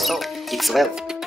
so it's well.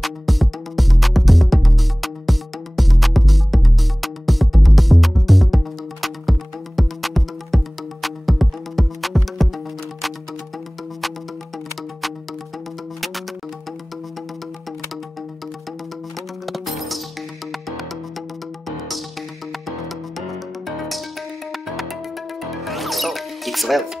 So, X12.